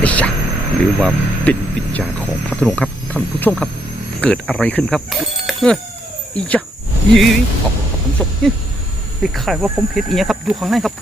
ไอ้ชะหรือว่าเป็นวิญญาณของพระธุดงครับท่านผู้ชมครับ เกิดอะไรขึ้นครับเฮ้ยอีจ้ะยี่ออกครับท่านผู้ชมเฮ้ยไปขายว่าผมเพชรอีกครับอยู่ข้างในครับ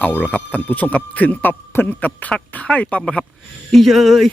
เอาละครับท่านผู้ชมครับถึงปับเพิ่นกระทักท้ายปั๊มนะครับอีเย้ย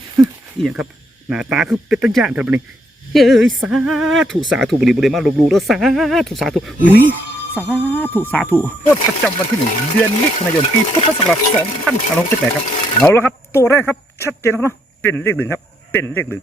อีหยังครับหน้าตาคือเป็นตะย่านท่านผู้นี้เย้ยสาธุสาธุบริบริมาลบลู่แล้วสาธุสาธุอุ้ยาธุสาธุงวดประจำวันที่หนึ่งเดือนมิถุนายนปีพุทธศักราช2568ครับเอาละครับ ตัวแรกครับชัดเจนแล้วเนาะเป็นเลขหนึ่งครับ เป็นเลขหนึ่ง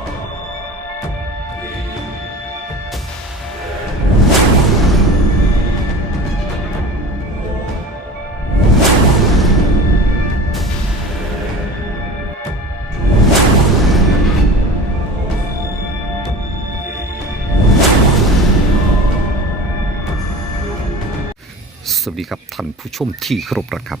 วัสดีครับท่านผู้ชมที่เคารพรักครับ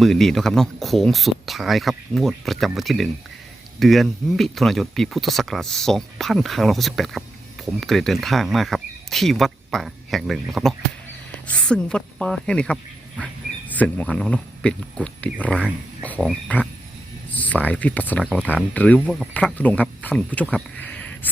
มือนี้นะครับเนาะโค้งสุดท้ายครับงวดประจำวันที่หนึ่งเดือนมิถุนายนปีพุทธศักราช2568ครับ ผมก็เลยเดินทางมาครับ ที่วัดป่าแห่งหนึ่งนะครับเนาะซึ่งวัดป่าแห่งนี้ครับ ซึ่งมองหันเนาะเนาะเป็นกุฏิร้างของพระสายวิปัสสนากรรมฐาน หรือว่าพระธุดงค์ครับ ท่านผู้ชมครับ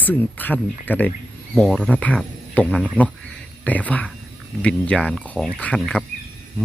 ซึ่งท่านก็ได้มรณภาพตรงนั้นนะครับเนาะแต่ว่า วิญญาณของท่านครับ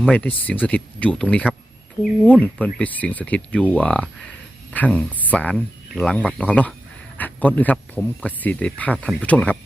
ไม่ได้สิงสถิตอยู่ตรงนี้ครับพูนเพิ่นไปสิงสถิตอยู่ทั้งศาลหลังวัดนะครับเนาะก่อนอื่นครับ ผมกสิได้พาท่านผู้ชมครับ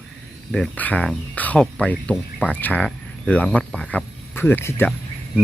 เดินทางเข้าไปตรงป่าช้าหลังวัดป่าครับ เพื่อที่จะ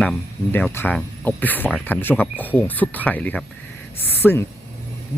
นำแนวทางเอาไปฝากท่านผู้ชมครับ โค้งสุดท้ายเลยครับ ซึ่ง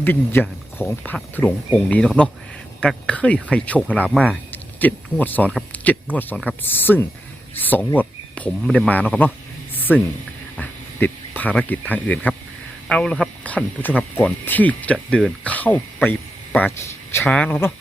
วิญญาณของพระธุงองค์นี้นะครับเนาะก็เคยให้โชคให้ลาบมาเจ็ดงวดซ้อนครับเจ็ดงวดซ้อนครับ ซึ่ง สองงวดผมไม่ได้มาเนาะครับเนาะซึ่งติดภารกิจทางอื่นครับ เอาละครับท่านผู้ชมครับก่อนที่จะเดินเข้าไปป่าช้านะครับเนาะ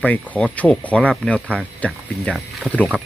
ไปขอโชคขอลาบแนวทางจากวิญญาณพระธุดงครับ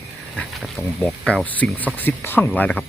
ต้องบอกกล่าวสิ่งศักดิ์สิทธิ์ทั้งหลายนะครับ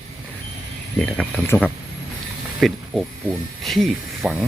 นี่นะครับท่านผู้ชมครับ เป็นโอปูนที่ฝัง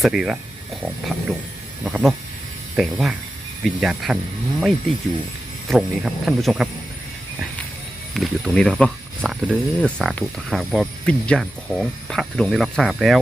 สรีระของพระดงนะครับเนาะแต่ว่าวิญญาณท่านไม่ได้อยู่ตรงนี้ครับท่านผู้ชมครับ ได้อยู่ตรงนี้นะครับเนาะสาธุเด้อสาธุถ้าหากว่าวิญญาณของพระธุดงค์ได้รับทราบแล้ว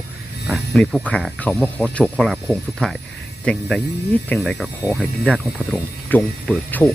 อะในผู้ขาเขามาขอโชคขอลาภโค้งสุดท้ายจังใดจังใดก็ขอให้วิญญาณของพระธุดงค์จงเปิดโชค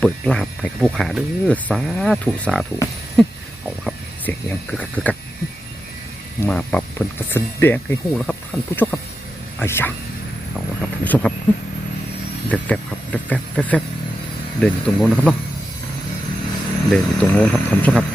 เปิดลาภให้กับผู้ขาเด้อสาธุสาธุเอาละครับ เสียงยังกึกกักกึกกักมาปรับเพิ่นก็แสดงให้หูแล้วครับ ท่านผู้ชมครับอายาเอาละครับท่านผู้ชมครับแฟบๆครับแฟบๆแฟบๆเดินอยู่ตรงโน้นนะครับเนาะ เดินอยู่ตรงโน้นครับท่านผู้ชมครับ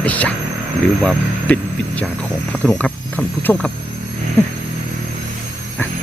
ไอ้ชะหรือว่าเป็นวิญญาณของพระธุดงครับท่านผู้ชมครับ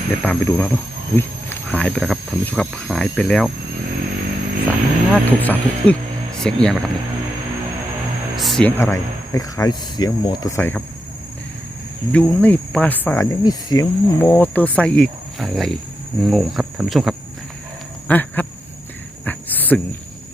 เดี๋ยวตามไปดูนะครับอุ้ยหายไปแล้วครับท่านผู้ชมครับหายไปแล้ว สาธุสาธุอุ้ยเสียงเอียงนะครับนี่เสียงอะไรคล้ายเสียงมอเตอร์ไซค์ครับ อยู่ในปราสาทยังมีเสียงมอเตอร์ไซค์อีกอะไรงงครับท่านผู้ชมครับอะครับอะซึ่ง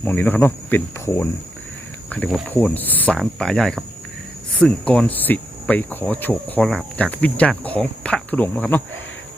มองนี้นะครับเนาะเป็นโพนเขาเรียกว่าโพนสารตายายครับ ซึ่งก่อนสิไปขอโชคขอลาบจากวิญญาณของพระธุดงค์นะครับเนาะ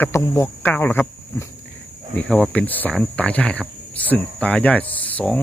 ก็ต้องบอกกล่าวแหละครับ นี่เขาว่าเป็นสารตายายครับ ซึ่งตายายสอง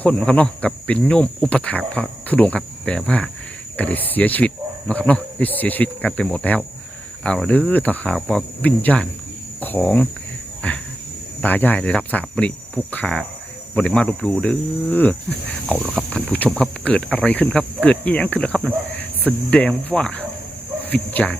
คนนะครับเนาะกับเป็นโยมอุปถากพระธุดงค์ครับ แต่ว่าก็ได้เสียชีวิตนะครับเนาะได้เสียชีวิตกันไปหมดแล้วเอาละเด้อถ้าหากว่าวิญญาณของอตายายได้รับทราบนนี้ผู้ขา บริมาลบลูเด้อเอาละครับท่านผู้ชมครับเกิดอะไรขึ้นครับ เกิดอียังขึ้นแล้วครับนั่นแสดงว่าวิญญาณ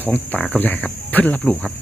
ของตากับยายครับ เพิ่นรับรู้ครับ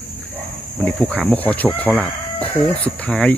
วันนี้ผู้ขามาขอโชคขอลาบโค้งสุดท้าย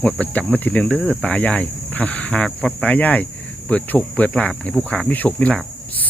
หมดประจำมาทีหนึ่งเด้อตายาย ถ้าหากว่าตายายเปิดโชคเปิดลาบให้ผู้ขามีโชคมีลาบ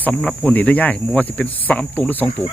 สำหรับคนนี้ได้อยายม่ว่าจะเป็นสามตัวหรือสองตัว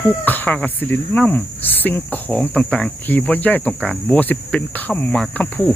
ผู้ขาสิรินำสิ่งของต่างๆ ที่ว่าย่ายต้องการบ่ว่าสิเป็นข้ามมาข้ามผู้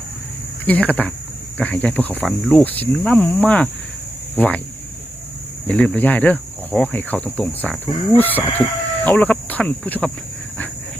อีหยังก็ตามก็ห้ย่ายเพื่อเขาฝันลูกสินำมาไหวอย่าลืมนะยายเด้อขอให้เขาตรงๆสาธุสาธุเอาละครับท่านผู้ชมครับ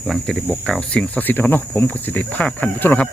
หลังจากได้บอกกล่าวสิ่งศักดิ์สิทธิ์นะครับเนาะผมก็สิได้พาท่านผู้ชมครับ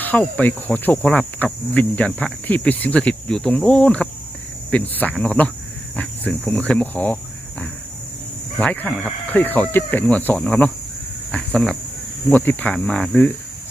เข้าไปขอโชคขอลาบกับวิญญาณพระที่ไปสิงสถิตอยู่ตรงโน้นครับ เป็นศาลนะครับเนาะซึ่งผมก็เคยมาขอหลายครั้งนะครับ เคยเข้าจ็ดแปดงวดสอนนะครับเนาะอะสำหรับงวดที่ผ่านมาหรือ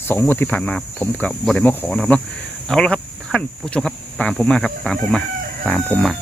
สองงวดที่ผ่านมา ผมกับบริมาขอนะครับเนาะเอาละครับ ท่านผู้ชมครับ ตามผมมาครับ ตามผมมา ตามผมมา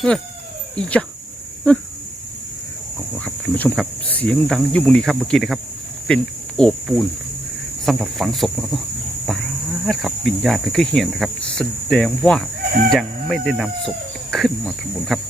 เฮ้ยอีจ้ะเออเอาละครับท่านผู้ชมครับ เสียงดังยุ่บุนีครับเมื่อกี้นะครับ เป็นโอบปูนสำหรับฝังศพนะครับเนาะป้าดครับวิญญาณเป็นคือเหียนนะครับ แสดงว่ายังไม่ได้นำศพขึ้นมาทำบุญครับ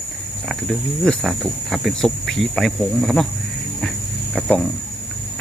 สาธุเด้อสาธุถ้าเป็นศพผีตายโหงนะครับเนาะอะก็ต้อง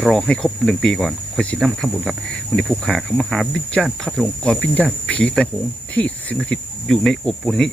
รอให้ครบหนึ่งปีก่อนค่อยสินำมาทำบุญครับวันนี้ผู้ขาเขามาหาวิญญาณพัทลงก่อนวิญญาณผีแตายโหงที่สิงสถิตอยู่ในอบปูนนี้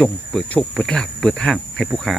จงเปิดโชคเปิดลาภเปิดทาง ให้ผู้ขา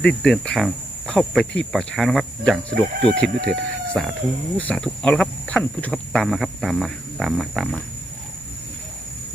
ได้เดินทางเข้าไปที่ป่าช้านะครับอย่างสะดวกโยทินด้วยเถิดสาธุสาธุเอาละครับ ท่านผู้ชมครับตามมาครับ ตามมาตามมาตามมา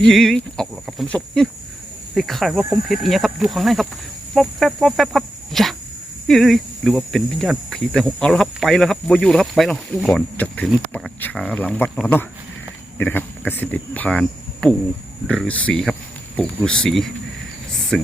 ยี่เอาละครับท่านผู้ชมนี่ได้ข่ายว่าผมเห็นอีกครับอยู่ข้างในครับฟอบแฟบฟอบแฟบครับอย่า หรือว่าเป็นวิญญาณผีแต่หกเอาละครับไปแล้วครับบอยู่แล้วครับไปแล้วก่อนจะถึงป่าช้าหลังวัดนะครับเนาะนี่นะครับกสิเดผ่านปู่ฤาษีครับ ปู่ฤาษีซึ่ง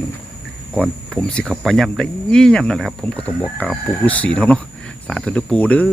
ก่อนผมสิขับไปย่ำได้ย่ำนั่นแหละครับ ผมก็ต้องบอกกล่าวปู่ฤาษีนะครับเนาะสาธุเด้อปู่เด้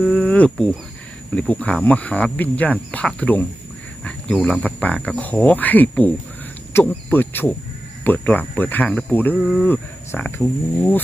อปู่ในภูขามหาวิญญาณพระธุดงอยู่หลังวัดป่าก็ขอให้ปู่จงเปิดโชค เปิดลาภเปิดทางเด้อปู่เด้อสาธุ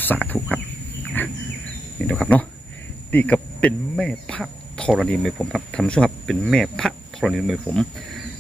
สาธุครับ นี่นะครับเนาะนี่ก็เป็นแม่พระธรณีมือผมครับทำช่วครับเป็นแม่พระธรณีมือผม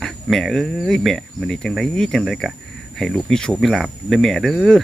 อะแม่เอ้ยแม่มันนี่จังไดจังไดกะให้ลูกมีโชคมีลาบเด้อแม่เด้อ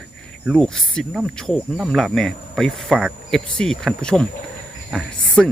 ลูกสินน้ำโชคน้ำลาบแม่ไปฝากเอฟซีท่านผู้ชมอะซึ่ง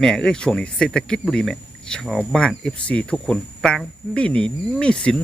แม่เอ้ยช่วงนี้เศรษฐกิจบุรีแม่ชาวบ้านเอฟซีทุกคนต่างมีหนีมีสิน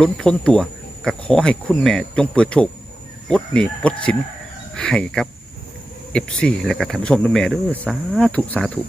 ล้นพ้นตัวก็ขอให้คุณแม่จงเปิดโชคปดหนี้ปดสินให้กับ เอฟซีและก็ท่านผู้ชมเด้อแม่เด้อสาธุสาธุ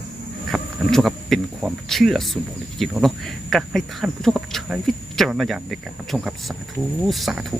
ครับท่านผู้ชมครับเป็นความเชื่อส่วนบุคคลจริงๆเนาะก็ให้ท่านผู้ชมครับใช้วิจารณญาณในการรับชมครับสาธุสาธุ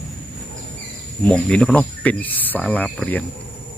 มองนี้นะครับเนาะเป็นศาลาเปลี่ยน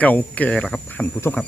เก่าแก่ละครับท่านผู้ชมครับ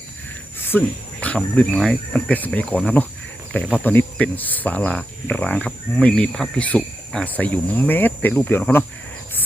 ซึ่งทำด้วยไม้ตั้งแต่สมัยก่อนนะเนาะแต่ว่าตอนนี้เป็นศาลาร้างครับ ไม่มีพระภิกษุอาศัยอยู่แม้แต่รูปเดียวนะครับเนาะ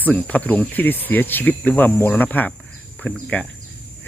ซึ่งพระธุดงค์ที่ได้เสียชีวิตหรือว่ามรณภาพ เพิ่นกะ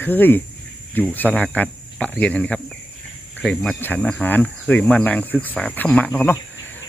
เคย อยู่ศาลาการประเรียนแห่งนี้ครับ เคยมาฉันอาหาร เคยมานางศึกษาธรรมะนะครับเนาะ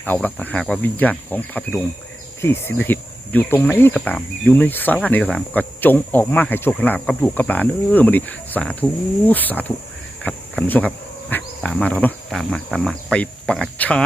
เอาละถ้าหากว่าวิญญาณของพระธุดงค์ที่สิงสถิตอยู่ตรงไหนก็ตาม อยู่ในศาลาไหนก็ตาม ก็จงออกมาให้โชคลาภกับลูกกับหลานเออมาดิสาธุสาธุครับท่านผู้ชมครับตามมาเราเนาะตามมาตามมาไปป่าช้า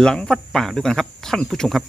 หลังวัดป่าด้วยกันครับ ท่านผู้ชมครับ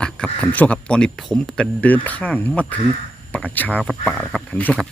อะครับท่านผู้ชมครับ ตอนนี้ผมก็เดินทางมาถึงป่าช้าวัดป่าแล้วครับท่านผู้ชมครับ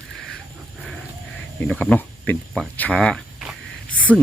นี่นะครับเนาะเป็นป่าช้า ซึ่ง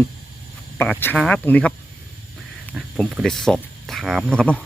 ป่าช้าตรงนี้ครับ ผมก็ได้สอบถามนะครับเนาะ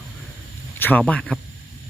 ชาวบ้านครับ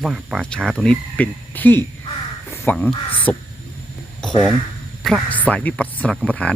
ว่าป่าช้าตรงนี้เป็นที่ฝังศพของพระสายวิปัสสนากรรมฐาน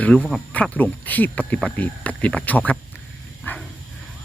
หรือว่าพระธุดงค์ที่ปฏิบัติดีปฏิบัติชอบครับ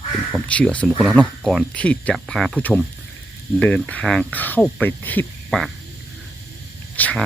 เป็นความเชื่อส่วนบุคคลแล้วเนาะก่อนที่จะพาผู้ชมเดินทางเข้าไปที่ป่าช้า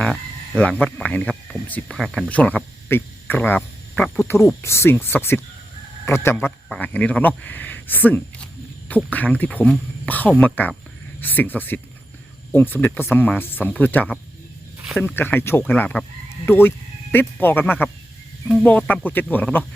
หลังวัดป่าแห่งนี้ครับ ผมสิพาท่านผู้ชมนะครับไปกราบพระพุทธรูปสิ่งศักดิ์สิทธิ์ประจำวัดป่าแห่งนี้นะครับเนาะซึ่งทุกครั้งที่ผมเข้ามากราบสิ่งศักดิ์สิทธิ์องค์สมเด็จพระสัมมาสัมพุทธเจ้าครับ เพิ่นก็ให้โชคให้ลาบครับ โดยติดต่อกันมากครับบอตามกฎเจ็ดหน่วยนะครับเนาะ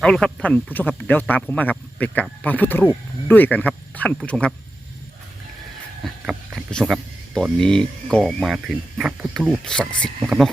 เอาละครับท่านผู้ชมครับเดี๋ยวตามผมมาครับไปกราบพระพุทธรูปด้วยกันครับ ท่านผู้ชมครับครับท่านผู้ชมครับ ตอนนี้ก็มาถึงพระพุทธรูปศักดิ์สิทธิ์นะครับเนาะ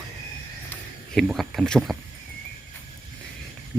เห็นบ่ครับท่านผู้ชมครับ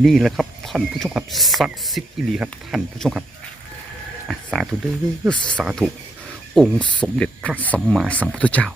นี่แหละครับท่านผู้ชมครับศักดิ์สิทธิ์อิลีครับท่านผู้ชมครับสาธุเด้อสาธุองค์สมเด็จพระสัมมาสัมพุทธเจ้า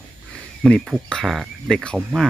มื่อนี้ผู้ขาได้เข้ามา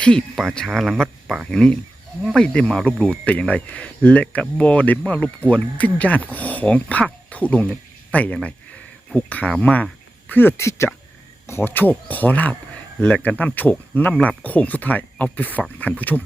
ที่ป่าช้าหลังวัดป่าแห่งนี้ไม่ได้มารบหลู่แต่อย่างใดและกระบอได้มารบกวนวิญญาณของพระธุดงค์เนี่ยแต่อย่างใดผู้ขามาเพื่อที่จะ ขอโชค ขอลาบ และก็นำโชคนำลาบโค้งสุดท้ายเอาไปฝากท่านผู้ชม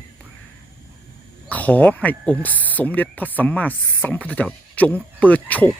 ขอให้องค์สมเด็จพระสัมมาสัมพุทธเจ้าจงเปิดโชค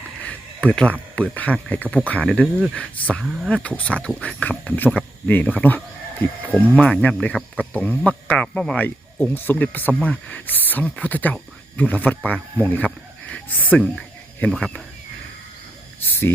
เปิดลาบเปิดทางให้กับผู้ขาเนี่ยเด้อสาธุสาธุครับท่านผู้ชมครับนี่นะครับเนาะที่ผมมาย่ำเลยครับก็ต้องมากราบมาไหว้องค์สมเด็จพระสัมมาสัมพุทธเจ้าอยู่หลังวัดป่ามองนี้ครับ ซึ่งเห็นไหมครับ สี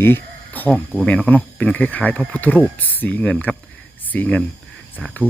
ทองกูแม่นเขาเนาะเป็นคล้ายๆ พระพุทธรูปสีเงินครับ สีเงิน สาธุ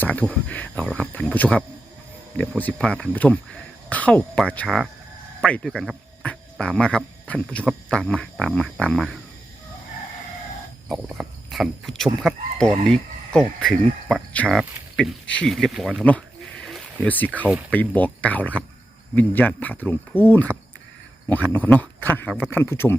สาธุเอาละครับท่านผู้ชมครับ เดี๋ยวผมสิพาท่านผู้ชม เข้าป่าช้าไปด้วยกันครับตามมาครับ ท่านผู้ชมครับตามมาตามมาตามมาเอาละครับท่านผู้ชมครับ ตอนนี้ก็ถึงป่าช้าเป็นที่เรียบร้อยแล้วเนาะเดี๋ยวสิเขาไปบอกกล่าวแล้วครับ วิญญาณพาตรงพูนครับมองหันนะครับเนาะถ้าหากว่าท่านผู้ชม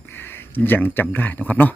ยังจำได้นะครับเนาะ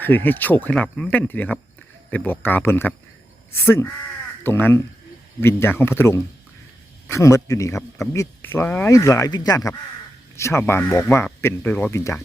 เคยให้โชคให้ลาบแม่นทีเดียวครับไปบอกกาเพิ่นครับ ซึ่งตรงนั้นวิญญาณของพระธุดงค์ทั้งหมดอยู่นี่ครับกับมีหลายหลายวิญญาณครับ ชาวบ้านบอกว่าเป็นไปร้อยวิญญาณ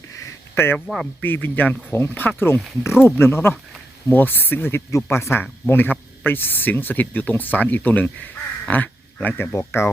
แต่ว่ามีวิญญาณของพระธุดงค์รูปหนึ่งนะครับเนาะมอสิงสถิตอยู่ปราสาทมองนี่ครับไปสิงสถิตอยู่ตรงศาลอีกตัวหนึ่งอะหลังจากบอกกล่าว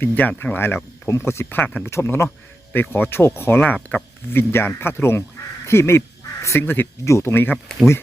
วิญญาณทั้งหลายแล้ว ผมก็สิพาท่านผู้ชมนะเนาะ ไปขอโชคขอลาบกับวิญญาณพระธุดงที่ไม่สิงสถิตอยู่ตรงนี้ครับ อุ้ย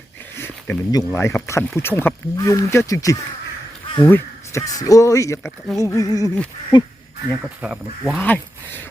แต่เหมันยุ่งหลายครับท่านผู้ชมครับ ยุ่งเยอะจริงๆอุ้ยจักสิโอ้ยอย่ากัดอุ้ยอุ้ยอุ้ยอุ้ยอุ้ยยังกัดขามันว้าย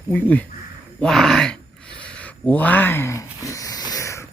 อุ้ยอุ้ยว้ายว้าย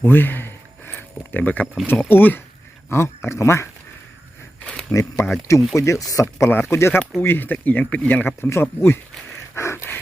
อุ้ยตกใจไปครับท่านผู้ชมครับอุ้ยเอากัดเข้ามาในป่าจุงก็เยอะสัตว์ประหลาดก็เยอะครับ อุ้ยจะอีหยังเป็นอีหยังล่ะครับท่านผู้ชมครับอุ้ย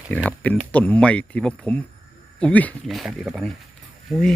นี่นะครับ เป็นต้นไม้ที่ว่าผม อุ้ยอีหยังกัดอีกแล้วปะนี่อุ้ย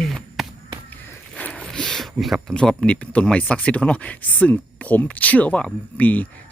อุ้ยครับท่านผู้ชมครับนี่เป็นต้นไม้ศักดิ์สิทธิ์ครับเนาะซึ่งผมเชื่อว่ามี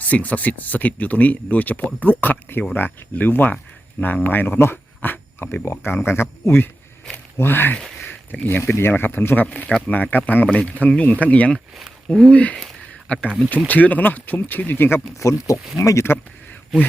สิ่งศักดิ์สิทธิ์สถิตอยู่ตรงนี้ โดยเฉพาะลุกขเทวดาหรือว่านางไม้นะครับเนาะอะเข้าไปบอกกล่าวกันครับ อุ้ยว้ายจากเอียงเป็นเอียงแล้วครับท่านผู้ชมครับกัดหนากัดหลังแล้วบัดนี้ทั้งยุ่งทั้งเอียงอุ้ยอากาศมันชุ่มชื้นนะครับเนาะชุ่มชื้นจริงๆครับ ฝนตกไม่หยุดครับอุ้ย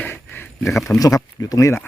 เดี๋ยวครับท่านผู้ชมครับอยู่ตรงนี้แหละ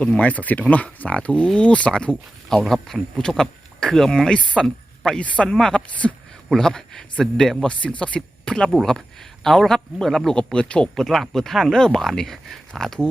ต้นไม้ศักดิ์สิทธิ์นะครับเนาะสาธุสาธุเอาละครับท่านผู้ชมครับเครือไม้สั่นไปสั้นมากครับซึหุ่นละครับ แสดงว่าสิ่งศักดิ์สิทธิ์เพิ่งรับรู้ครับ เอาละครับ เมื่อรับรู้ก็เปิดโชคเปิดลาภเปิดทางเด้อบานนี่สาธุ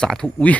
สาธุอุ้ย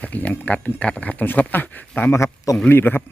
ตะกี้ยังกัดเป็นกัดนะครับท่านผู้ชมครับอะตามมาครับต้องรีบแล้วครับ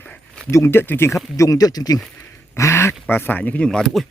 ยุงเยอะจริงๆครับ ยุงเยอะจริงๆปาปลาสายยังก็ยุงลอยอุ้ย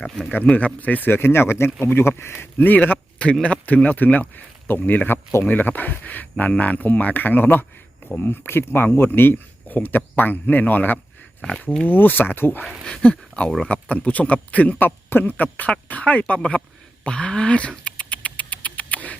กัดเหมือนกัดมือครับใส่เสือแขนยาวกันยังเอามาอยู่ครับ นี่แหละครับ ถึงแล้วครับถึงแล้วถึงแล้ว ตรงนี้แหละครับ ตรงนี้แหละครับ นานๆผมมาครั้งนะครับเนาะผมคิดว่างวดนี้คงจะปังแน่นอนแล้วครับ สาธุสาธุเอาละครับท่านผู้ชมครับถึงปับเพิ่นกับทักท้ายปั๊มนะครับปาด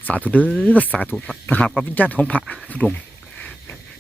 สาธุเด้อสาธุถ้าหากว่าวิญญาณของพระทุดง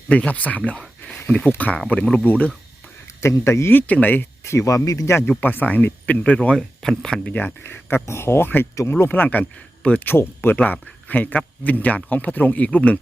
ได้รับสามแล้ววันนี้พวกขาบ่ได้มาลบหลู่เด้อจังใดจังไหนที่ว่ามีวิญญาณอยู่ป่าสายนี่เป็นร้อยๆพันๆวิญญาณ ก็ขอให้จงร่วมพลังกัน เปิดโชค เปิดลาบ ให้กับวิญญาณของพระธงอีกรูปหนึ่ง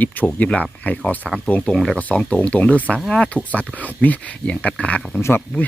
ยิบโฉกยิบลาบให้เขาสามตรงตรงแล้วก็สองตรงตรงเด้อสาธุสาธุวิอย่างกัดขาครับท่านผู้ชมครับวิ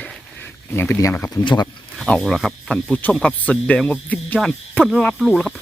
อย่างเป็นอย่างนะครับท่านผู้ชมครับ เอาละครับท่านผู้ชมครับแสดงว่าวิญญาณเพิ่นรับรู้แล้วครับ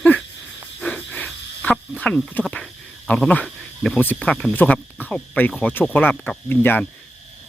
ครับท่านผู้ชมครับ เอาละครับเนาะเดี๋ยวผมสิบพาท่านผู้ชมครับ เข้าไปขอโชคขอลาบกับวิญญาณ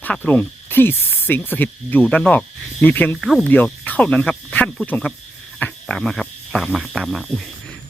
พระธงที่สิงสถิตอยู่ด้านนอก มีเพียงรูปเดียวเท่านั้นครับ ท่านผู้ชมครับอะตามมาครับ ตามมาตามมาอุ้ย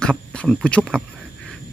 ครับ ท่านผู้ชมครับ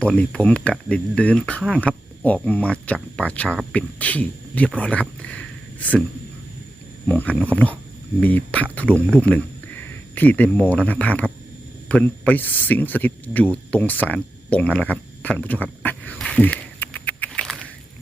ตอนนี้ผมกะได้เดินทางครับ ออกมาจากป่าช้าเป็นที่เรียบร้อยแล้วครับ ซึ่งมองหันนะครับเนาะมีพระธุดงค์รูปหนึ่ง ที่ได้มรณภาพครับ เพิ่นไปสิงสถิตอยู่ตรงศาลตรงนั้นแหละครับท่านผู้ชมครับอุ้ย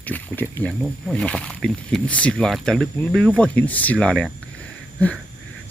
จุกกูจะอย่างน้อยเนาะครับ เป็นหินศิลาจะลึกหรือว่าหินศิลาแรง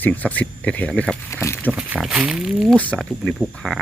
สิ่งศักดิ์สิทธิ์แท้ๆเลยครับท่านผู้ชมครับสาธุสาธุในผู้ขา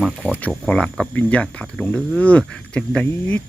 มาขอโชคขอลาบกับวิญญาณพระธุดงค์เด้อจังใด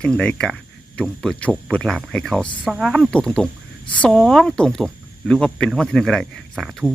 จังใดกะ จงเปิดโชคเปิดลาบให้เขาสามตัวตรงๆสองตรงๆหรือว่าเป็นรางวัลที่หนึ่งก็ได้สาธุ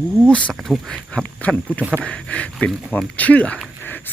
สาธุครับท่านผู้ชมครับ เป็นความเชื่อ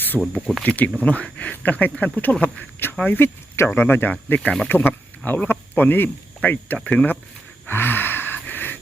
ส่วนบุคคลจริงๆนะครับเนาะก็ให้ท่านผู้ชมครับ ใช้วิจารณญาณในการรับชมครับ เอาละครับ ตอนนี้ใกล้จะถึงแล้วครับ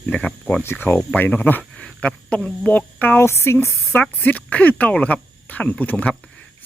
นี่นะครับก่อนสิเขาไปนะครับเนาะก็ต้องบอกกล่าวสิ่งศักดิ์สิทธิ์คือเก่าแหละครับ ท่านผู้ชมครับ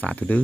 สาธุเด้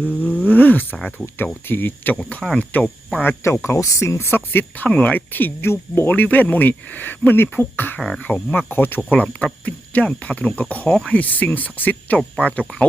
อสาธุเจ้าที่เจ้าทางเจ้าป่าเจ้าเขาสิ่งศักดิ์สิทธิ์ทั้งหลายที่อยู่บริเวณมองนี้เมื่อนี้ผู้ข่าเขามาขอโชคขอลาบกับวิญญาณพาธนงก็ขอให้สิ่งศักดิ์สิทธิ์เจ้าป่าเจ้าเขา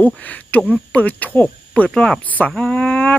จงเปิดโชค เปิดลาบสา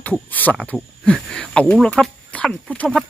ธุสาธุเอาละครับ ท่านผู้ชมครับ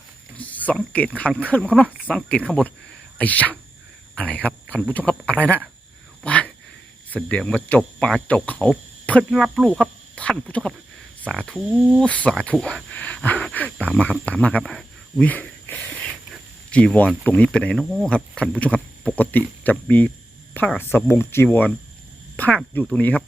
สังเกตข้างเทิงมั้งครับเนาะสังเกตข้างบนไอ้ยะอะไรครับท่านผู้ชมครับอะไรนะว้าแสดงว่าเจ้าป่าเจ้าเขาเพิ่นรับรู้ครับ ท่านผู้ชมครับ สาธุสาธุตามมาครับตามมาครับวิจีวรตรงนี้เป็นไหนเนาะครับท่านผู้ชมครับ ปกติจะมีผ้าสบงจีวรพาดอยู่ตรงนี้ครับ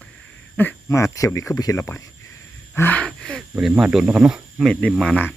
มาเที่ยวนี้ขึ้นไปเห็นละไปวันนี้มาโดนนะครับเนาะไม่ได้มานาน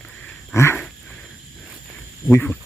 อะอุ้ยคุณ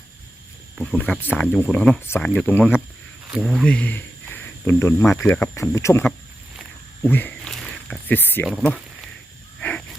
คุณครับสารอยู่คุณครับเนาะสารอยู่ตรงนั้นครับอุ้ยโดนโดนมาเถื่อครับท่านผู้ชมครับ อุ้ย กัดเสียวๆนะครับเนาะ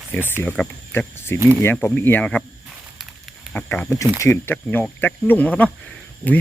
เสียวๆกับจักสีมีเอียงปอมีเอียงนะครับ อากาศมันชุ่มชื้นจักหยอกจักยุ่งนะครับเนาะอุ้ย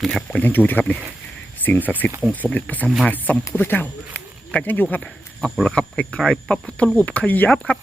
นี่ครับกันยังอยู่อยู่ครับนี่สิ่งศักดิ์สิทธิ์องค์สมเด็จพระสัมมาสัมพุทธเจ้ากันยังอยู่ครับเอาละครับคล้ายๆพระพุทธรูปขยับครับ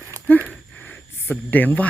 แสดงว่า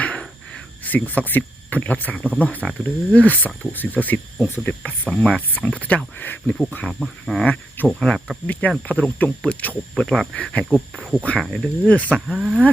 สิ่งศักดิ์สิทธิ์ พิ่นรับสารนะครับเนาะสาธุเด้อสาธุสิ่งศักดิ์สิทธิ์องค์สมเด็จพระสัมมาสัมพุทธเจ้าในผู้ขามหาโชคลาภกับวิญญาณพระธรงจงเปิดโฉบเปิดลาภให้กูผู้ขายเด้อสา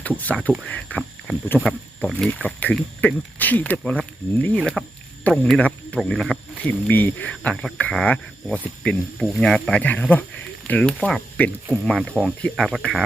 ธุสาธุครับท่านผู้ชมครับ ตอนนี้ก็ถึงเป็นที่เรียบร้อยแล้วครับนี่แหละครับตรงนี้นะครับ ตรงนี้แหละครับที่มีอารักขาว่าจะเป็นปูญาตายายนะครับเนาะหรือว่าเป็นกุมมารทองที่อารักขา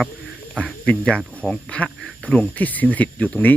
อวิญญาณของพระธุดงที่สิงสถิตอยู่ตรงนี้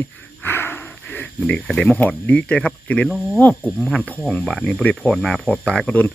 มันนี่กระเดมาหอดดีใจครับจึงเลยเนาะกุมม่ารทองบาทนี้บริพ่อนาพ่อตายก็โดน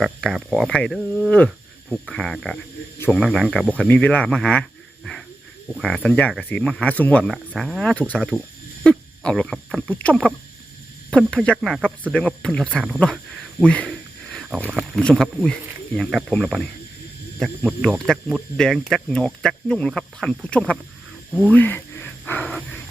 กกาบขออภัยเด้อผู้ขากะช่วงหลังๆกับบุคมีเวลามาหาผู้ขาสัญญากับสีมาหาสุงวนละสาธุสาธุเอาละครับท่านผู้ชมครับ เพิ่นพยักหน้าครับแสดงว่าเพิ่นรับสารครับเนาะอุ้ยเอาละครับผู้ชมครับ อุ้ยอิหยังกัดผมล้วปะนี่จักหมดดอกจักหมดแดงจักหยอกจักยุ่งแล้วครับท่านผู้ชมครับอุ้ย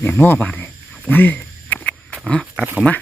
อย่างนอบาดนี่ย อะกัดเข้ามา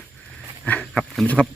ครับท่านผู้ชมครับ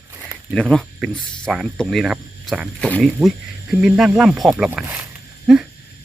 นี่นะครับเนาะเป็นสารตรงนี้นะครับ สารตรงนี้อุ้ยคือมีนั่งล่ำพร้อมละบาดฮะ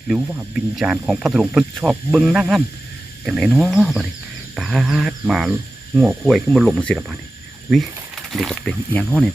หรือว่าวิญญาณของพระธุดงค์เพิ่นชอบเบิ่งนั่งล่ำจังไหนเนาะบาดนี่ปาดมางัวคุ้ยขึ้นมาหลงสิละบาดนี่วิเด็กก็เป็นเอียงเนาะเนี่ย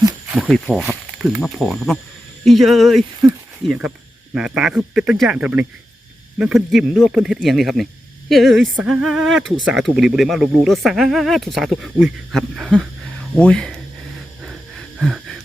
ฮะบ่เคยพอครับเพิ่งมาพอครับเนาะอีเยยฮะเอียงครับหน้าตาคือเป็นตะย่านแต่บัดนี้มันเพิ่นยิ้มหรือว่าเพิ่นเฮ็ดเอียงนี่ครับนี่ เย้ยสาธุสาธุบ่ได้บ่ได้มาลบหลู่เด้อสาธุสาธุอุ้ยครับอุ้ย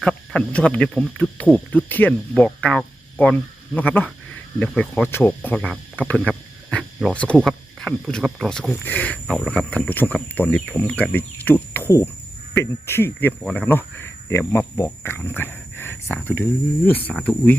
ครับท่านผู้ชมครับเดี๋ยวผมจุดธูปจุดเทียนบอกกล่าวก่อนนะครับเนาะเดี๋ยวค่อยขอโชคขอลาบกับเพิ่อนครับอะรอสักครู่ครับท่านผู้ชมครับรอสักครู่เอาละครับท่านผู้ชมครับตอนนี้ผมก็ได้จุดธูปเป็นที่เรียบร้อยนะครับเนาะเดี๋ยวมาบอกกล่าวกัน สาธุเด้อสาธุอุ้ย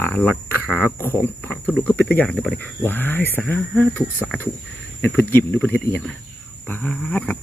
อาลักขาของพระธุดงค์ก็เป็นตัวอย่างเดี๋ยวไปเลยว้ายสาธุสาธุเป็นเพิ่นยิ้มหรือเพิ่นเฮ็ดเอียงนะป้าครับ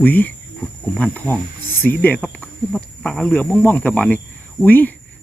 อุ้ยผุดกุมารทอง สีแดงครับคือมาตาเหลือม่องๆแต่บานนี้อุ้ย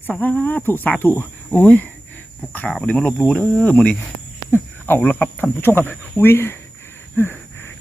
สาธุสาธุโอ้ยผู้ข่าวันนี้มาลบหลูเด้อมือนี้เอาละครับท่านผู้ชมครับอุ้ย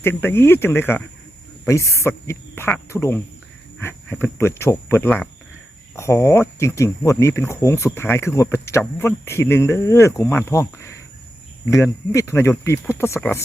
จังไดจังไดกะไปสักยิดพระธุดงค์ให้เพิ่นเปิดโชคเปิดลาบ ขอจริง ๆ งวดนี้เป็นโค้งสุดท้ายคืองวดประจำวันที่หนึ่งเด้อกุมารทอง เดือนมิถุนายนปีพุทธศักราช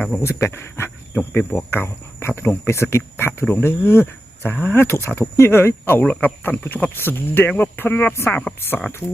2568อะจงเป็นบอกเก่าพระธุดงไปสกิดพระธุดงเด้อสาธุสาธุเย้ยเอาละครับท่านผู้ชมครับแสดงว่าพิ่นรับทราบครับสาธุ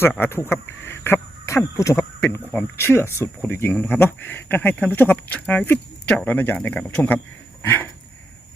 สาธุครับครับท่านผู้ชมครับเป็นความเชื่อสุดคนจริงนะครับเนาะก็ให้ท่านผู้ชมครับใช้วิจารณญาณในการรับชมครับ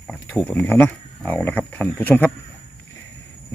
ปักถูกแบบนี้เขาเนาะเอาละครับท่านผู้ชมครับ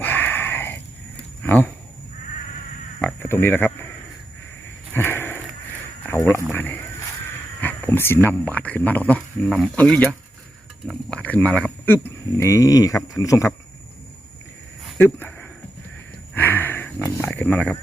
ว้ายเอาปักไปตรงนี้นะครับเอาละมาเนี่ยผมสินำบาทขึ้นมาแล้วเนาะนำเอ้ยยะนำบาทขึ้นมาแล้วครับอึบนี่ครับท่านผู้ชมครับอึบอ่านำบาทขึ้นมาแล้วครับ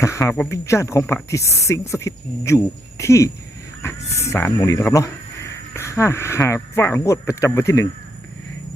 ถ้าหากว่าวิญญาณของพระที่สิงสถิตอยู่ที่ศาลโมนีนะครับเนาะถ้าหากว่างวดประจำวันที่หนึ่ง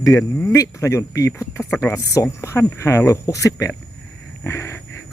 เดือนมิถุนายนปีพุทธศักราช 2568อ่า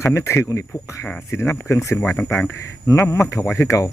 คันนั้นถือองค์นี้ผู้ขาสินน้ำเครื่องเส้นไหวต่างๆนำมาถวายคือเก่า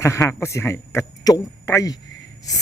ถ้าหากว่าสิให้กระจงไป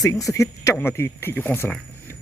สิงสถิตเจ้าหน้าที่ที่อยู่กองสลาก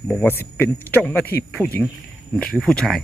บอกว่าสิเป็นเจ้าหน้าที่ผู้หญิงหรือผู้ชาย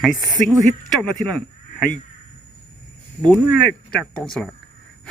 ให้สิงสถิตเจ้าหน้าที่นั้น ให้บุญเลขจากกองสลาก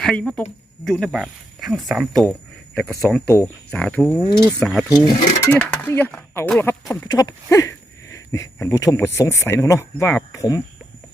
ให้มาตกอยู่ในบาททั้งสามโตว แต่ก็สองโตวสาธุสาธุเนี่ยเนี่ยเอาละครับท่านผู้ชมเฮ้ยนี่ท่านผู้ชมก็สงสัยนะครับเนาะว่าผม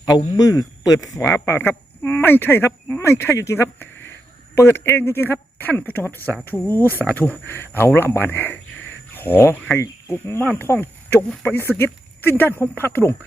เอามือเปิดฝาปาดครับ ไม่ใช่ครับ ไม่ใช่จริงๆครับ เปิดเองจริงๆครับ ท่านผู้ชมครับสาธุสาธุเอาละบานขอให้กุมารทองจงไปสกิดวิญญาณของพระธุดงค์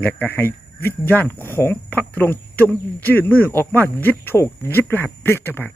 และก็ให้วิญญาณของพระธุดงค์จงยื่นมือออกมาหยิบโชคหยิบลาบเด็กจังหวัด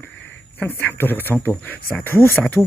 ทั้งสามตัวและก็สองตัว สาธุสาธุ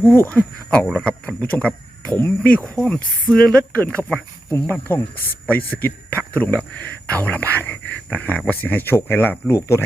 เอาละครับท่านผู้ชมครับ ผมมีความเสื่อเหลือเกินครับว่ากลุ่มบ้านท่องไปสกิดพระธุดงแล้ว เอาละบาดแต่หากว่าสิให้โชคให้ลาบลูกตัวไหน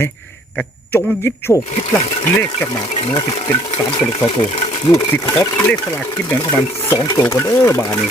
ก็จงยิบโชคยิบลาบเลขจังหวัดไม่ว่าจะเป็นสามตัวหรือสองตัว ลูกที่ครบเลขสลากกินแบ่งปรัฐบาลสองตัวกันเด้อบาดนี้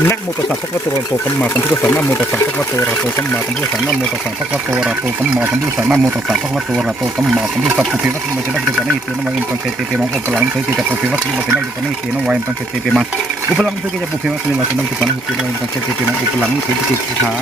นะโมตัสสะภะคะวะโตอะระหะโตสัมมาสัมพุทธัสสะนะโมตัสสะภะคะวะโตอะระหะโตสัมมาสัมพุทธัสสะนะโมตัสสะภะคะวะโตอะระหะโตสัมมาสัมพุทธัสสะนะโมตัสสะภะคะวะโตอะระหะโตสัมมาสัมพุทธัสสะปุเพวัตถุมจจนะเดกะนิเตนะวายัมปังเตเตเตมังอุปลังเตเตจปุเพวัตถุมจจนะเดกะนิเตนะวายัมปังเตเตเตมังอุปลังเตจะปุเพวัตถุมจจนะเดกะนิเตนะวายัมปังเตเตเตมังอุปลังเตเตสา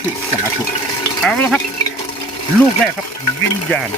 ธุสาธุเอาละครับ ลูกแรกครับวิญญาณ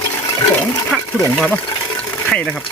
ของพระธุดงค์มาเนาะให้นะครับ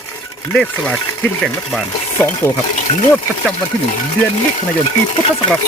เลขสลากกินแบ่งรัฐบาล2ตัวครับงวดประจำวันที่1เดือนมิถุนายนปีพุทธศักราช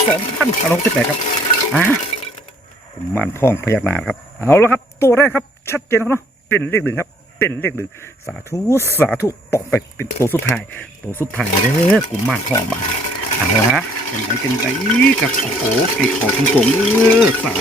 2568ครับอะกุมารทองพยักหน้าครับ เอาละครับ ตัวแรกครับ ชัดเจนครับเนาะเป็นเลขหนึ่งครับเป็นเลขหนึ่งสาธุสาธุต่อไปเป็นตัวสุดท้าย ตัวสุดท้ายเด้อกุมารทองมาเอาละฮะเป็นไรเป็นไรกับโอ้โหไอ้ขอตรงๆเออสา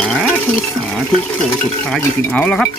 ธุสาธุตัวสุดท้ายจริงๆเอาละครับ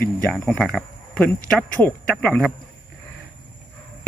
วิญญาณของพระครับ เพิ่นจับโชคจับหลังครับ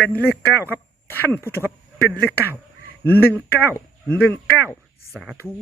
เป็นเลขเก้าครับ ท่านผู้ชมครับเป็นเลขเก้าหนึ่งเก้าหนึ่งเก้าสาธุ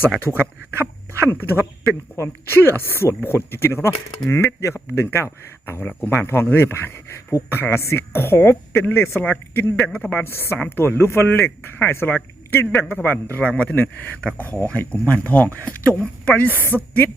สาธุครับครับท่านผู้ชมครับเป็นความเชื่อส่วนบุคคลจริงๆนะครับเนาะเม็ดเดียวครับหนึ่งเก้าเอาละกุมารทองเอ้ยบานผู้ขาสิขอเป็นเลขสลากกินแบ่งรัฐบาลสามตัวหรือว่าเลขท้ายสลากกินแบ่งรัฐบาลรางวัลที่หนึ่งก็ขอให้กุมารทอง จงไปสกิด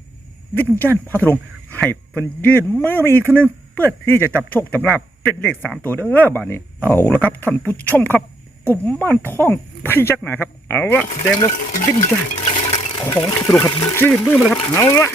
วิญญาณพระธงให้เพิ่นยื่นมือมาอีกทีนึง เพื่อที่จะจับโชคจับลาบ เป็นเลขสามตัวเด้อบ้านนี้ เอาละครับท่านผู้ชมครับ กลุ่มบ้านท่องพยักหนาครับ เอาละแดงว่าวิญญาณของพระธุดงค์ครับยื่นมือมาแล้วครับ เอาละ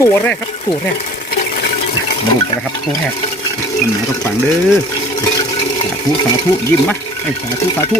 ตัวแรกครับ ตัวแรกมาดูกันนะครับ ตัวแรกมันมาตรงฝั่งเด้อสาธุสาธุยิ้มมะไอ้สาธุสาธุ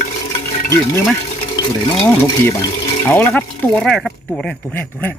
ยื่นมือมะตัวไหนน้องลงพีบ้านเอาละครับ ตัวแรกครับ ตัวแรกตัวแรกตัวแรก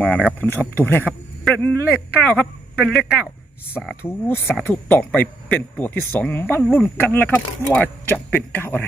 มาแล้วครับผู้ชมครับตัวแรกครับ เป็นเลขเก้าครับ เป็นเลขเก้า สาธุสาธุต่อไปเป็นตัวที่สองมาลุ้นกันแล้วครับ ว่าจะเป็นเก้าอะไร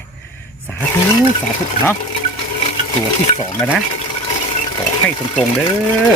สาธุสาธุเนาะตัวที่สองแล้วนะขอให้ตรงๆเด้อ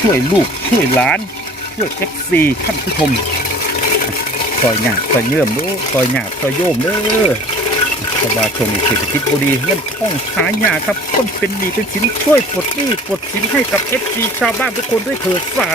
ช่วยลูกช่วยหลาน ช่วยเอฟซีท่านผู้ชมซอยหยาดซอยเยื่อมด้อซอยหยาดซอยโยมเด้อสบายชมเศรษฐกิจบดีเงินท่องหายาครับคนเป็นหมีเป็นสินช่วยปลดหนี้ปลดสินให้กับเอฟซีชาวบ้านทุกคนด้วยเถิดสา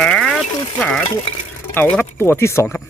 ธุสาธุ เอาแล้วครับตัวที่สองครับ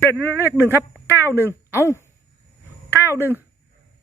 เป็นเลขหนึ่งครับเก้าหนึ่งเอาเก้าหนึ่ง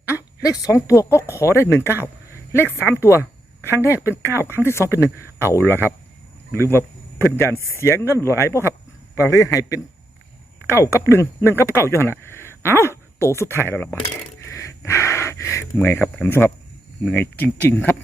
อะเลขสองตัวก็ขอได้หนึ่งเก้าเลขสามตัว ครั้งแรกเป็นเก้าครั้งที่สองเป็นหนึ่งเอาละครับ หรือว่าเพิ่นยานเสียเงินหลายบ่ครับปเลยให้เป็นเก้ากับหนึ่งหนึ่งกับเก้าอยู่หันละเอ้าโตสุดท้ายแล้วละบัดเมื่อยครับท่านผู้ชมครับเหนื่อยจริง ๆ ครับ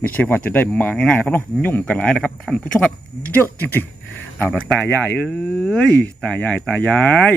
ไม่ใช่ว่าจะได้มาง่ายๆครับเนาะยุ่งกันหลายนะครับท่านผู้ชมครับเยอะจริง ๆ เอาละตายายเอ้ยตายายตายาย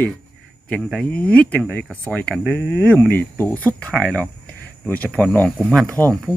จังใดจังใดก็ซอยกันเด้อมื้อนี้โตสุดท้ายแล้วโดยเฉพาะน้องกุมารทองพู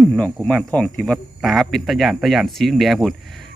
นน้องกุมารทองที่ว่าตาเป็นตะยานตะยานสีแดงพูน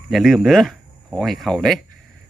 อย่าลืมเด้อขอให้เข้าเด้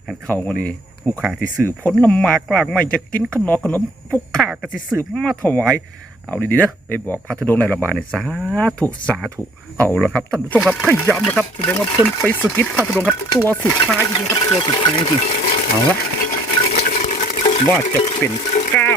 หันเข้าวันนี้ผู้ขาที่สื่อผลลำมากลางไม่จะกินขนมขนมผู้ขาก็สิสื่อมาถวาย เอาดีๆเด้อไปบอกพระธุดงในระบาดเนี่ยสาธุสาธุเอาละครับท่านผู้ชมครับขย้ำนะครับแสดงว่าเพิ่นไปสกิดพระธุดงค์ครับตัวสุดท้ายจริงๆครับตัวสุดท้ายจริงเอาละว่าจะเป็นเก้า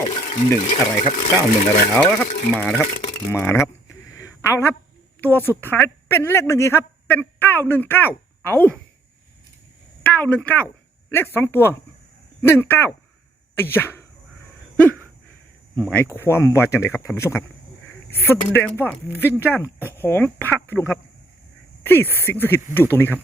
หนึ่งอะไรครับเก้าหนึ่งอะไรเอาละครับ มาแล้วครับ มาแล้วครับ เอาละครับ ตัวสุดท้ายเป็นเลขหนึ่งอีกครับ เป็นเก้าหนึ่งเก้าเอาเก้าหนึ่งเก้าเลขสองตัวหนึ่งเก้าอ้ยะฮึ หมายความว่าจังไรครับท่านผู้ชมครับ แสดงว่าวิญญาณของพระธุดงค์ครับ ที่สิงสถิตอยู่ตรงนี้ครับ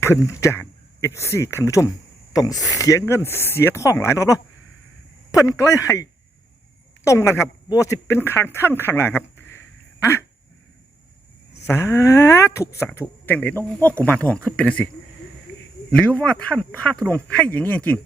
เพิ่นจานเอฟซีท่านผู้ชม ต้องเสียเงินเสียทองหลายรอบเนาะเพิ่นก็เลยให้ตรงกันครับบัวสิเป็นข้างท่านข้างล่างครับอะสาธุสาธุจังไดเน้องกุมารทองขึ้นเป็นสิหรือว่าท่านพระธุดงให้อย่างนี้จริง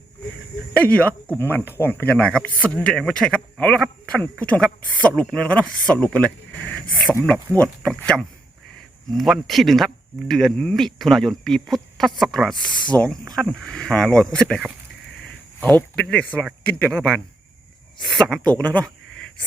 เอ้ยเหรอกุมารทองพญานาคครับ แสดงว่าใช่ครับ เอาละครับ ท่านผู้ชมครับ สรุปเลยนะครับเนาะสรุปกันเลยสำหรับงวดประจำวันที่หนึ่งครับ เดือนมิถุนายนปีพุทธศักราช2568 ครับ เอาเป็นเลขสลากกินแบ่งรัฐบาลสามตัวกันนะเนาะ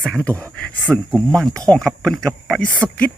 สามตัวซึ่งกุมารทองครับ เพิ่นกับไปสกิด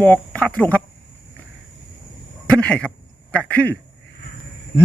บอกพระธุดงค์ครับ เพิ่นให้ครับก็คือ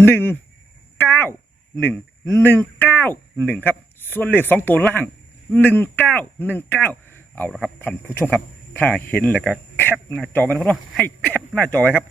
หนึ่งเก้าหนึ่ง หนึ่งเก้าหนึ่งครับ ส่วนเลขสองตัวล่างหนึ่งเก้าหนึ่งเก้าเอาละครับท่านผู้ชมครับ ถ้าเห็นแล้วก็แคปหน้าจอไว้นะครับเนาให้แคปหน้าจอไว้ครับ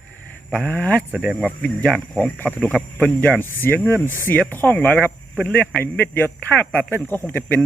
ป้าแสดงว่าวิญญาณของพระธุดงค์ครับเป็นญาณเสียเงินเสียท่องหลายแล้วครับเป็นเลขหายเม็ดเดียว ถ้าตัดเล่นก็คงจะเป็น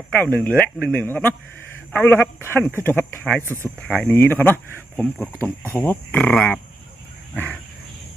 1991 และ 11 นะครับเนาะเอาละครับท่านผู้ชมครับท้ายสุดสุดท้ายนี้นะครับเนาะผมก็ต้องขอกราบ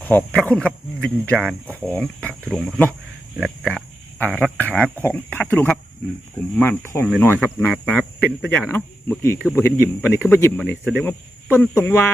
ขอบพระคุณครับวิญญาณของพระธุดงค์นะครับเนาะ และก็อารักขาของพระธุงครับอืมผมม่านท่องน้อยๆครับหน้าตาเป็นตะยานเอ้าเมื่อกี้คือบ่เห็นยิ้มบันนี้คือบ่ยิ้มบันนี้แสดงว่าเปิ้นตรงว่า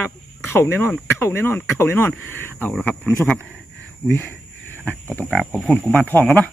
เข้าแน่นอน เข้าแน่นอน เข้าแน่นอน เอาละครับท่านผู้ชมครับอุ้ยอะก็ต้องกราบขอบคุณกุมารทองแล้วเนาะ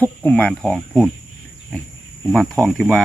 ทุกๆกุมารทองพูนกุมารทองที่ว่า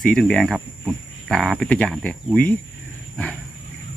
สีแดงๆครับปุ่นตาเป็นตะยานแต่อุ้ย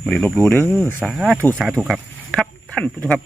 ไม่ได้ลบหลู่เด้อสาธุสาธุครับ ครับท่านผู้ชมครับ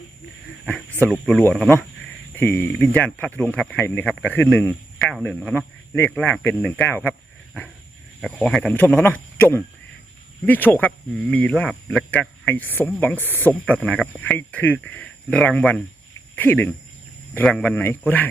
สรุปรัวๆนะครับเนาะ ที่วิญญาณพระธุดงค์ครับให้นี่ครับก็คือหนึ่งเก้าหนึ่งครับเนาะเลขล่างเป็นหนึ่งเก้าครับขอให้ท่านผู้ชมนะครับเนาะจงมีโชคครับ มีลาบและก็ให้สมหวังสมปรารถนาครับ ให้ถือรางวัลที่หนึ่งรางวัลไหนก็ได้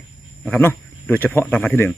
นะครับเนาะโดยเฉพาะรางวัลที่หนึ่ง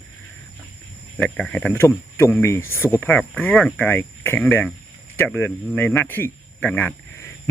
และก็ให้ท่านผู้ชมจงมีสุขภาพร่างกายแข็งแรงจเจริญในหน้าที่การงาน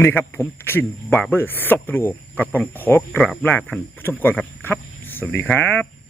นี่ครับผมชินบาร์เบอร์ซอฟต์โรก็ต้องขอกราบลาท่านผู้ชมก่อนครับครับ สวัสดีครับ